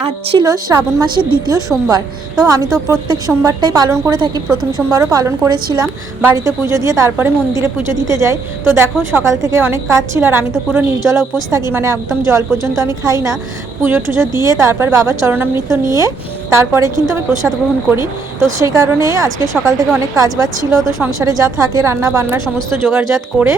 আজ ছিল শ্রাবণ মাসের দ্বিতীয় সোমবার। তো আমি তো প্রত্যেক সোমবারটাই পালন করে থাকি। প্রথম সোমবারও পালন করেছিলাম। বাড়িতে পুজো দিয়ে তারপরে মন্দিরে পুজো দিতে যাই। তো দেখো, সকাল থেকে অনেক কাজ ছিল আর আমি তো পুরো নির্জলা উপোস থাকি। মানে একদম জল পর্যন্ত আমি খাই না। পুজো টুজো দিয়ে তারপর বাবার চরণামৃত নিয়ে তারপরে কিন্তু আমি প্রসাদ গ্রহণ করি। তো সেই কারণে আজকে সকাল থেকে অনেক কাজ বাজ ছিল। তো সংসারে যা থাকে রান্না বান্না সমস্ত জোগাড়জাত করে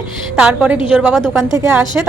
তারপরে রিজোর বাবা দোকান থেকে আসে।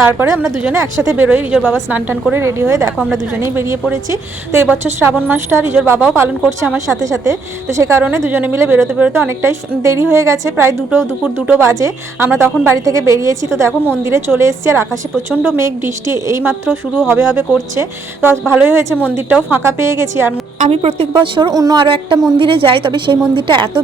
তারপরে আমরা দুজনে একসাথে বেরোই। রিজোর বাবা স্নান টান করে রেডি হয়ে দেখো আমরা দুজনেই বেরিয়ে পড়েছি। তো এবছর শ্রাবণ মাসটা রিজোর বাবাও পালন করছে আমার সাথে সাথে। তো সে কারণে দুজনে মিলে বেরোতে বেরোতে অনেকটাই দেরি হয়ে গেছে। প্রায় দুটো, দুপুর দুটো বাজে। আমরা তখন বাড়ি থেকে বেরিয়েছি। তো দেখো মন্দিরে চলে এসেছি আর আকাশে প্রচণ্ড মেঘ। বৃষ্টি এইমাত্র শুরু হবে হবে করছে। তো ভালোই হয়েছে, মন্দিরটাও ফাঁকা পেয়ে গেছি। আর আমি প্রত্যেক বছর অন্য আরও একটা মন্দিরে যাই, তবে সেই মন্দিরটা এত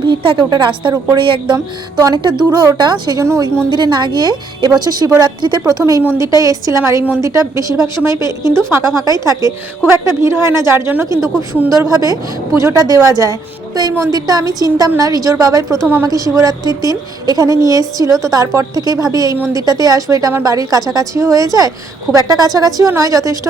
ভিড় থাকে, ওটা রাস্তার উপরেই একদম। তো অনেকটা দূরও ওটা সেই জন্য ওই মন্দিরে না গিয়ে এবছর শিবরাত্রিতে প্রথম এই মন্দিরটাই এসেছিলাম। আর এই মন্দিরটা বেশিরভাগ সময় কিন্তু ফাঁকা ফাঁকাই থাকে। খুব একটা ভিড় হয় না, যার জন্য কিন্তু খুব সুন্দরভাবে পুজোটা দেওয়া যায়। তো এই মন্দিরটা আমি চিনতাম না, রিজোর বাবাই প্রথম আমাকে শিবরাত্রির দিন এখানে নিয়ে এসেছিল। তো তারপর থেকেই ভাবি এই মন্দিরটাতে আসব, এটা আমার বাড়ির কাছাকাছিও হয়ে যায়। খুব একটা কাছাকাছিও নয়, যথেষ্ট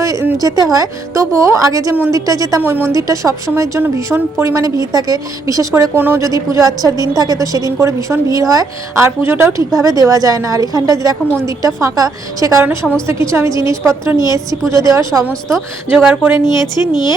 যেতে হয়। তবুও আগে যে মন্দিরটা যেতাম, ওই মন্দিরটা সব সময়ের জন্য ভীষণ পরিমাণে ভিড় থাকে। বিশেষ করে কোনো যদি পুজো আচ্ছার দিন থাকে, তো সেদিন করে ভীষণ ভিড় হয়। আর পুজোটাও ঠিকভাবে দেওয়া যায় না। আর এখানটা দেখো মন্দিরটা ফাঁকা, সে কারণে সমস্ত কিছু আমি জিনিসপত্র নিয়ে এসেছি, পুজো দেওয়ার সমস্ত জোগাড় করে নিয়েছি, নিয়ে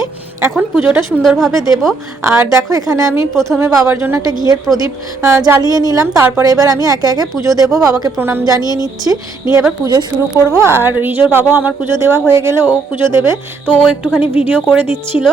এখন পুজোটা সুন্দরভাবে দেব। আর দেখো, এখানে আমি প্রথমে বাবার জন্য একটা ঘিয়ের প্রদীপ জ্বালিয়ে নিলাম। তারপরে এবার আমি একে একে পুজো দেব। বাবাকে প্রণাম জানিয়ে নিচ্ছি। নিয়ে এবার পুজো শুরু করব। আর রিজোর বাবাও আমার পুজো দেওয়া হয়ে গেলে ও পুজো দেবে। তো ও একটুখানি ভিডিও করে দিচ্ছিল।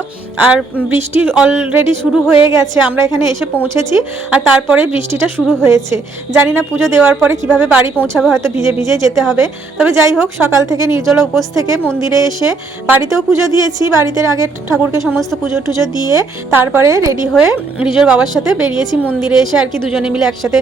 আর বৃষ্টি অলরেডি শুরু হয়ে গেছে। আমরা এখানে এসে পৌঁছেছি। আর তারপরে বৃষ্টিটা শুরু হয়েছে। জানি না পুজো দেওয়ার পরে কীভাবে বাড়ি পৌঁছাবে, হয়তো ভিজে ভিজে যেতে হবে। তবে যাই হোক, সকাল থেকে নির্জলা উপোস থেকে মন্দিরে এসে বাড়িতেও পুজো দিয়েছি বাড়িতে আগে ঠাকুরকে সমস্ত পুজো টুজো দিয়ে তারপরে রেডি হয়ে রিজোর বাবার সাথে বেরিয়েছি মন্দিরে এসে আর কি দুজনে মিলে একসাথে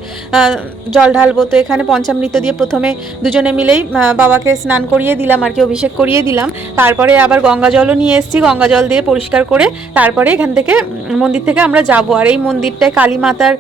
জল ঢালবো। তো এখানে পঞ্চামৃত দিয়ে প্রথমে দুজনে মিলেই বাবাকে স্নান করিয়ে দিলাম, আর কি অভিষেক করিয়ে দিলাম। তারপরে আবার গঙ্গা জলও নিয়ে এসেছি, গঙ্গা জল দিয়ে পরিষ্কার করে তারপরে এখান থেকে মন্দির থেকে আমরা যাব। আর এই মন্দিরটায় কালী মাতার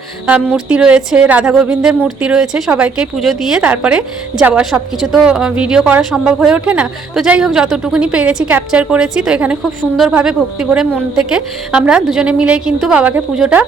মূর্তি রয়েছে, রাধা গোবিন্দের মূর্তি রয়েছে, সবাইকে পুজো দিয়ে তারপরে যাব। আর সব কিছু তো ভিডিও করা সম্ভব হয়ে ওঠে না। তো যাই হোক, যতটুকুনি পেরেছি ক্যাপচার করেছি তো এখানে খুব সুন্দরভাবে ভক্তি ভরে মন থেকে আমরা দুজনে মিলেই কিন্তু বাবাকে পুজোটা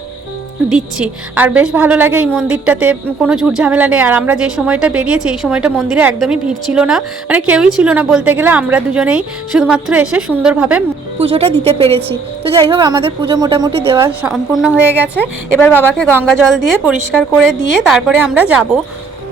দিচ্ছি। আর বেশ ভালো লাগে এই মন্দিরটাতে, কোনো ঝুট ঝামেলা নেই। আর আমরা যে সময়টা বেরিয়েছি, এই সময়টা মন্দিরে একদমই ভিড় ছিল না। মানে কেউই ছিল না বলতে গেলে, আমরা দুজনেই শুধুমাত্র এসে সুন্দরভাবে পুজোটা দিতে পেরেছি। তো যাই হোক, আমাদের পুজো মোটামুটি দেওয়া সম্পূর্ণ হয়ে গেছে। এবার বাবাকে গঙ্গা জল দিয়ে পরিষ্কার করে দিয়ে তারপরে আমরা যাব।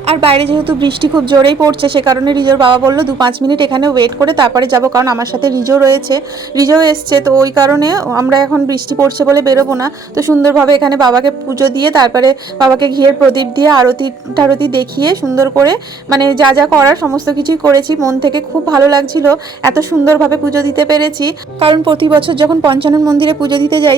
আর বাইরে যেহেতু বৃষ্টি খুব জোরেই পড়ছে, সে কারণে রিজোর বাবা বলল, দু পাঁচ মিনিট এখানে ওয়েট করে তারপরে যাব, কারণ আমার সাথে রিজো রয়েছে। রিজো এসছে, তো ওই কারণে আমরা এখন বৃষ্টি পড়ছে বলে বেরোবো না। তো সুন্দরভাবে এখানে বাবাকে পুজো দিয়ে, তারপরে বাবাকে ঘিয়ের প্রদীপ দিয়ে আরতি টারতি দেখিয়ে সুন্দর করে মানে যা যা করার সমস্ত কিছুই করেছি। মন থেকে খুব ভালো লাগছিল, এত সুন্দরভাবে পুজো দিতে পেরেছি। কারণ প্রতি বছর যখন পঞ্চানন মন্দিরে পুজো দিতে যাই,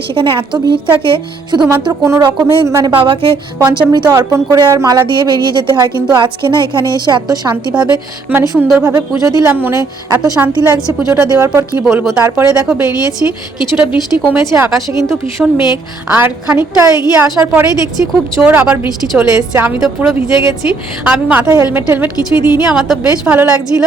সেখানে এত ভিড় থাকে, শুধুমাত্র কোনো রকমে মানে বাবাকে পঞ্চামৃত অর্পণ করে আর মালা দিয়ে বেরিয়ে যেতে হয়। কিন্তু আজকে না এখানে এসে এত শান্তিভাবে মানে সুন্দরভাবে পুজো দিলাম, মনে এত শান্তি লাগছে পুজোটা দেওয়ার পর কি বলব? তারপরে দেখো বেরিয়েছি, কিছুটা বৃষ্টি কমেছে, আকাশে কিন্তু ভীষণ মেঘ, আর খানিকটা এগিয়ে আসার পরেই দেখছি খুব জোর আবার বৃষ্টি চলে এসছে, আমি তো পুরো ভিজে গেছি, আমি মাথায় হেলমেট টেলমেট কিছুই দিইনি, আমার তো বেশ ভালো লাগছিল,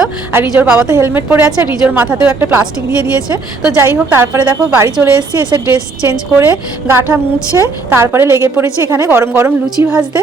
আর রিজোর বাবা তো হেলমেট পরে আছে, রিজোর মাথাতেও একটা প্লাস্টিক দিয়ে দিয়েছে, তো যাই হোক, তারপরে দেখো বাড়ি চলে এসেছি, এসে ড্রেস চেঞ্জ করে গাটা মুছে, তারপরে লেগে পড়েছি এখানে গরম গরম লুচি ভাজতে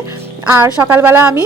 আর সকালবেলা আমি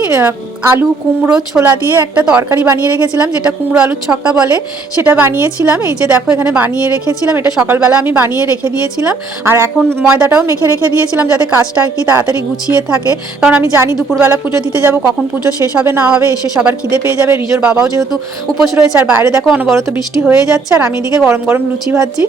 আলু, কুমড়ো, ছোলা দিয়ে একটা তরকারি বানিয়ে রেখেছিলাম, যেটা কুমড়ো আলুর ছক্কা বলে, সেটা বানিয়েছিলাম। এই যে দেখো, এখানে বানিয়ে রেখেছিলাম, এটা সকালবেলা আমি বানিয়ে রেখে দিয়েছিলাম। আর এখন ময়দাটাও মেখে রেখে দিয়েছিলাম, যাতে কাজটা কি তাড়াতাড়ি গুছিয়ে থাকে। কারণ আমি জানি দুপুরবেলা পুজো দিতে যাব, কখন পুজো শেষ হবে, না হবে, এসে সবার খিদে পেয়ে যাবে। রিজোর বাবাও যেহেতু উপোস রয়েছে, আর বাইরে দেখো, অনবরত বৃষ্টি হয়ে যাচ্ছে, আর আমি এদিকে গরম গরম লুচি ভাজছি।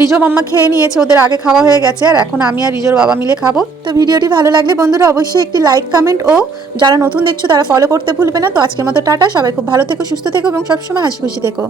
রিজো মাম্মা খেয়ে নিয়েছে, ওদের আগে খাওয়া হয়ে গেছে, আর এখন আমি আর রিজোর বাবা মিলে খাব। তো ভিডিওটি ভালো লাগলে বন্ধুরা, অবশ্যই একটি লাইক, কমেন্ট ও যারা নতুন দেখছ, তারা ফলো করতে ভুলবে না। তো আজকের মতো টাটা। সবাই খুব ভালো থেকো, সুস্থ থেকো এবং সবসময় হাসি খুশি থেকো।